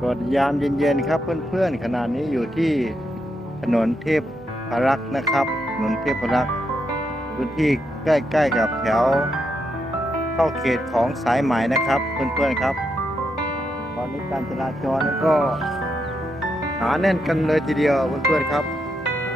สวัสดียามเย็นๆครับเพื่อนๆขณะนี้อยู่ที่ถนนเทพพรักษ์นะครับถนนเทพพรักษ์พื้นที่ใกล้ ๆ กับแถวเข้าเขตของสายไหมนะครับ เพื่อนๆครับ ตอนนี้การจราจรก็หนาแน่นกันเลยทีเดียวเพื่อนๆครับ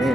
นี่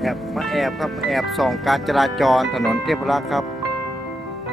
แอบมาแอบครับมาแอบส่องการจราจรถนนเทพรักษ์ครับ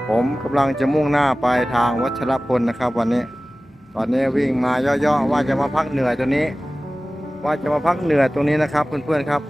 ผมกำลังจะมุ่งหน้าไปทางวัชรพลนะครับวันนี้ ตอนนี้วิ่งมาย่อๆว่าจะมาพักเหนื่อยตัวนี้ ว่าจะมาพักเหนื่อยตรงนี้นะครับเพื่อนๆครับ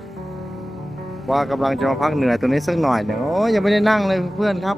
ว่ากำลังจะมาพักเหนื่อยตรงนี้สักหน่อยเนี่ยโอ้ยยังไม่ได้นั่งเลยเพื่อนๆครับ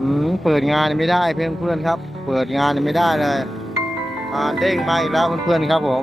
อืมเปิดงานไม่ได้เพื่อนๆครับ เปิดงานไม่ได้เลยอ่าเด้งมาอีกแล้วเพื่อนๆครับผม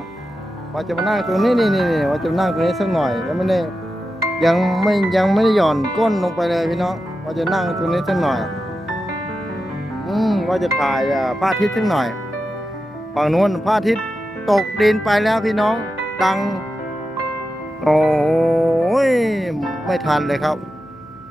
ว่าจะมานั่งตรงนี้นี่นี่นี่ว่าจะนั่งตรงนี้สักหน่อยยังไม่ได้ยังไม่ยังไม่ได้หย่อนก้นลงไปเลยพี่น้องว่าจะนั่งตรงนี้สักหน่อย อืมว่าจะถ่ายอ่าพระอาทิตย์สักหน่อย ฝั่งนู้นพระอาทิตย์ตกดินไปแล้วพี่น้องดัง โอ้ยไม่ทันเลยครับ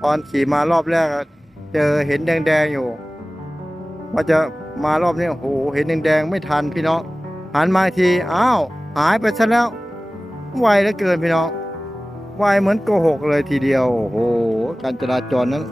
ตอนขี่มารอบแรก เจอเห็นแดงๆอยู่ว่าจะมารอบนี้โอ้โหเห็นแดงๆไม่ทันพี่น้องหันมาทีอ้าวหายไปซะแล้วไวเหลือเกินพี่น้องไวเหมือนโกหกเลยทีเดียวโอ้โหการจราจรนั้น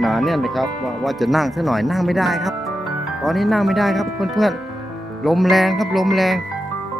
หนาแน่นเลยครับว่าว่าจะนั่งสักหน่อยนั่งไม่ได้ครับ ตอนนี้นั่งไม่ได้ครับเพื่อนๆ ลมแรงครับลมแรง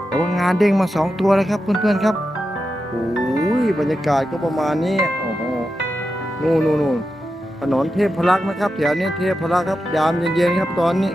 แต่ว่างานเด้งมาสองตัวแล้วครับเพื่อนๆครับโอ้ยบรรยากาศก็ประมาณนี้โอ้โหนู่นนู่นนู่นถนนเทพพรักษ์นะครับแถวนี้เทพพรักษ์ครับยามเย็นๆครับตอนนี้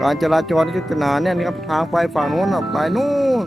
การจราจรก็จะหนาแน่นครับทางไปฝั่งโน้นไปนู่น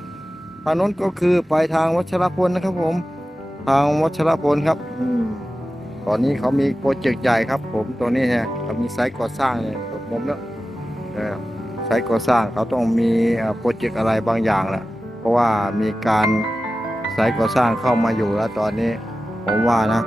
ทางโน้นก็คือไปทางวัชรพลนะครับผม ทางวัชรพลครับอืตอนนี้เขามีโปรเจกต์ใหญ่ครับ ผมตัวนี้ฮะเขามีไซต์ก่อสร้างเนี่ยผมเนา ไซต์ก่อสร้างเขาต้องมีโปรเจกต์อะไรบางอย่างแหละเพราะว่ามีการไซต์ก่อสร้างเข้ามาอยู่แล้วตอนนี้ ผมว่านะ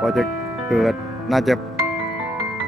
ก็จะเกิดน่าจะ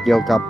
เกี่ยวกับ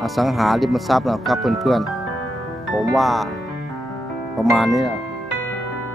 อสังหาริมทรัพย์นะครับเพื่อนๆ ผมว่าประมาณนี้นะ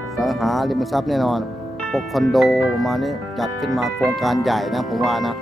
อสังหาริมทรัพย์แน่นอน พวกคอนโดประมาณนี้จัดขึ้นมาโครงการใหญ่นะผมว่านะ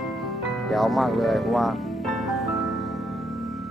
เดี๋ยวมากเลยเพราะว่า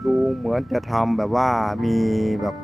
ดูเหมือนจะทำแบบว่ามีแบบ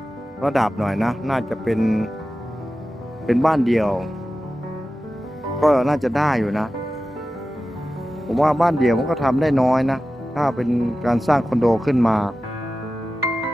ระดับหน่อยนะ น่าจะเป็นเป็นบ้านเดียว ก็น่าจะได้อยู่นะ ผมว่าบ้านเดียวมันก็ทำได้น้อยนะ ถ้าเป็นการสร้างคอนโดขึ้นมา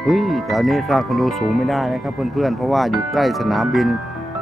เฮ้ยแถวนี้สร้างคอนโดสูงไม่ได้นะครับ เพื่อนๆ เพราะว่าอยู่ใกล้สนามบิน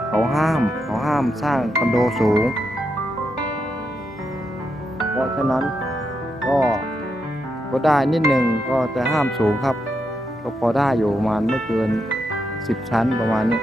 เขาห้ามเขาห้ามสร้างคอนโดสูง เพราะฉะนั้น ก็ได้นิดหนึ่งก็แต่ห้ามสูงครับ ก็พอได้อยู่ประมาณไม่เกินสิบชั้นประมาณนี้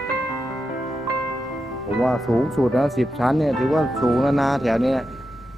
ผมว่าสูงสุดนะสิบชั้นเนี่ยถือว่าสูงแล้วนะแถวเนี้ย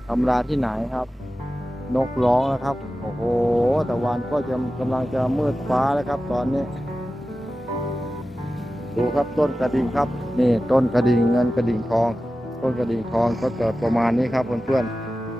ธรรมดาที่ไหนครับ นกร้องนะครับ โอ้โหตะวันก็จะกำลังจะมืดฟ้าแล้วครับ ตอนนี้ ดูครับต้นกระดิ่งครับ นี่ต้นกระดิ่งเงินกระดิ่งทอง ต้นกระดิ่งทองก็เกิดประมาณนี้ครับเพื่อน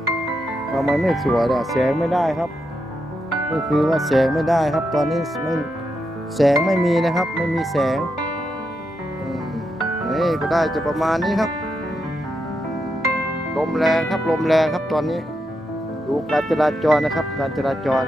ๆทำไมไม่สวยอะแสงไม่ได้ครับ ก็คือว่าแสงไม่ได้ครับ ตอนนี้ไม่แสงไม่มีนะครับ ไม่มีแสงอืมนี่ก็ได้จะประมาณนี้ครับ ลมแรงครับลมแรงครับตอนนี้ ดูการจราจรนะครับ การจราจร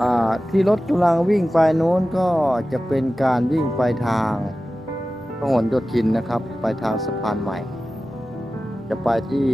อ่าที่รถกำลังวิ่งไปโน้นก็จะเป็นการวิ่งไปทาง หลโยธินนะครับ ไปทางสะพานใหม่ จะไปที่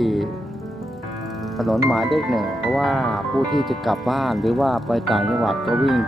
ถนนหมายเลขหนึ่งเพราะว่าผู้ที่จะกลับบ้านหรือว่าไปต่างจังหวัดก็วิ่ง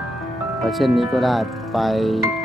ไปเช่นนี้ก็ได้ไป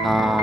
ทาง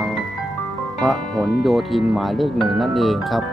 พระหลโยธินหมายเลขหนึ่งนั่นเองครับ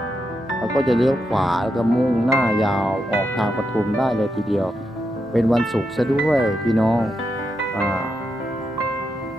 แล้วก็จะเลี้ยวขวาแล้วก็มุ่งหน้ายาวออกทางปทุมได้เลยทีเดียว เป็นวันศุกร์ซะด้วยพี่น้องอ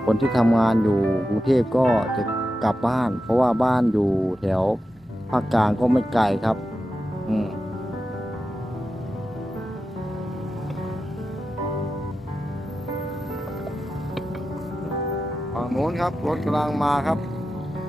คนที่ทำงานอยู่กรุงเทพก็จะ กลับบ้าน เพราะว่าบ้านอยู่แถวภาคกลางก็ไม่ไกลครับ อืมฝั่งโน้นครับรถกำลังมาครับ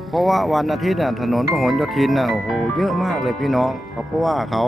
เพราะว่าวันอาทิตย์น่ะถนนพหลโยธินน่ะโอ้โหเยอะมากเลยพี่น้องเพราะว่าเขา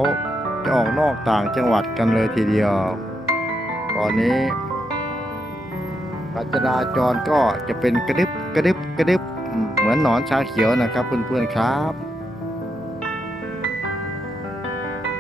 จะออกนอกต่างจังหวัดกันเลยทีเดียว ตอนนี้การจราจรก็จะเป็นกระดึบกระดึบกระดึบ เหมือนหนอนชาเขียวนะครับ เพื่อนๆครับ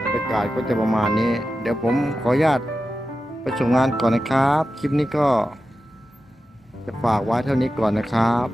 บรรยากาศก็จะประมาณนี้ เดี๋ยวผมขออนุญาตไปส่งงานก่อนนะครับ คลิปนี้ก็ จะฝากไว้เท่านี้ก่อนนะครับ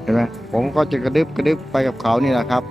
เห็นไหมผมก็จะกระดึบกระดึบไปกับเขานี่แหละครับ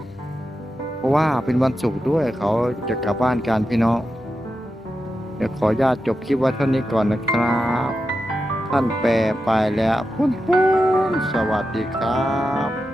เพราะว่าเป็นวันศุกร์ด้วยเขาจะกลับบ้านกันพี่น้องเดี๋ยวขออนุญาตจบคลิปไว้เท่านี้ก่อนนะครับ ท่านแปลไปแล้วปุ้นปุ้นสวัสดีครับ